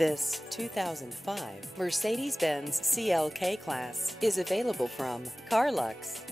This 2005 Mercedes-Benz CLK Class is available from Carlux.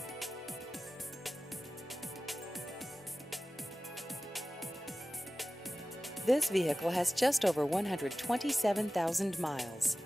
This vehicle has just over 127,000 miles.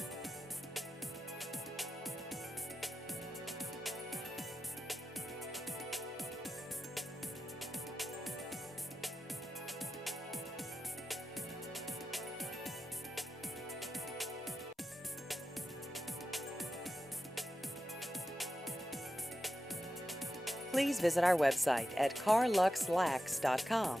Please visit our website at carluxlax.com.